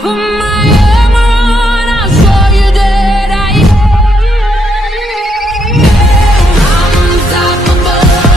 put my